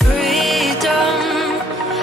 Freedom,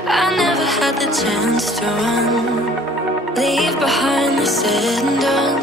I never had the chance to run. Leave behind the said and done.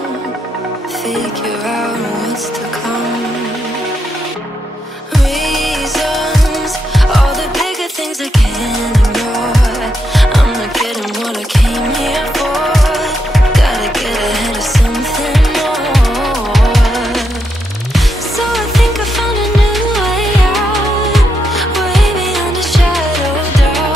Figure out what's to come.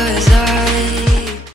cause I